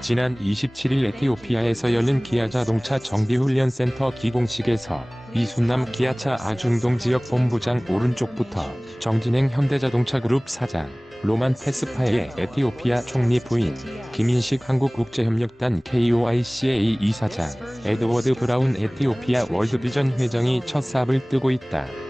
지난 27일 에티오피아에서 열린 기아 자동차 정비훈련센터 기공식에서 이순남 기아차 아중동 지역 본부장 오른쪽부터 정진행 현대자동차 그룹 사장, 로만 테스파의 에티오피아 총리 부인, 김인식 한국국제협력단 KOICA 이사장, 에드워드 브라운 에티오피아 월드비전 회장이 첫 삽을 뜨고 있다.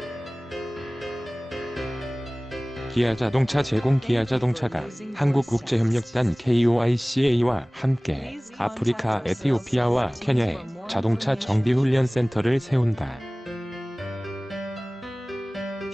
기아 자동차 제공 기아 자동차가 한국국제협력단 KOICA와 함께 아프리카 에티오피아와 케냐에 자동차 정비훈련센터를 세운다.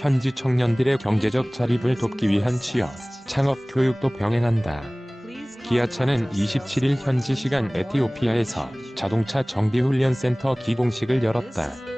현지 청년들의 경제적 자립을 돕기 위한 취업, 창업 교육도 병행한다. 기아차는 27일 현지 시간 에티오피아에서 자동차 정비훈련센터 기공식을 열었다.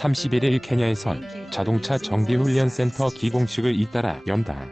31일 케냐에선 자동차 정비훈련센터 기공식을 잇따라 연다.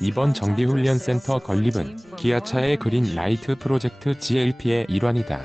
이번 정비훈련센터 건립은 기아차의 그린 라이트 프로젝트 GLP의 일환이다.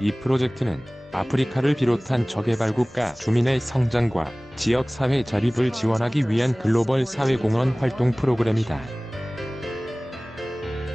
이 프로젝트는 아프리카를 비롯한 저개발국가 주민의 성장과 지역 사회 자립을 지원하기 위한 글로벌 사회공헌 활동 프로그램이다.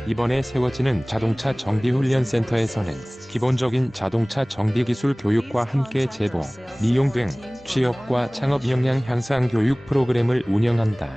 이번에 세워지는 자동차 정비훈련센터에서는 기본적인 자동차 정비 기술 교육과 함께 재봉, 미용 등 취업과 창업 역량 향상 교육 프로그램을 운영한다.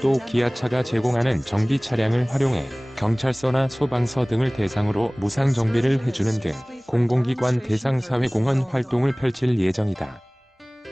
또 기아차가 제공하는 정비 차량을 활용해 경찰서나 소방서 등을 대상으로 무상 정비를 해주는 등 공공기관 대상 사회공헌 활동을 펼칠 예정이다.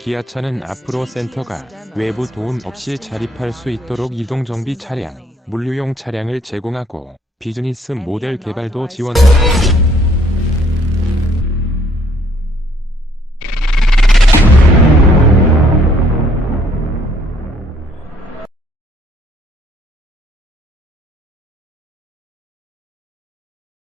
기아차는 앞으로 센터가 외부 도움 없이 자립할 수 있도록 이동 정비 차량, 물류용 차량을 제공하고 비즈니스 모델 개발도 지원한다.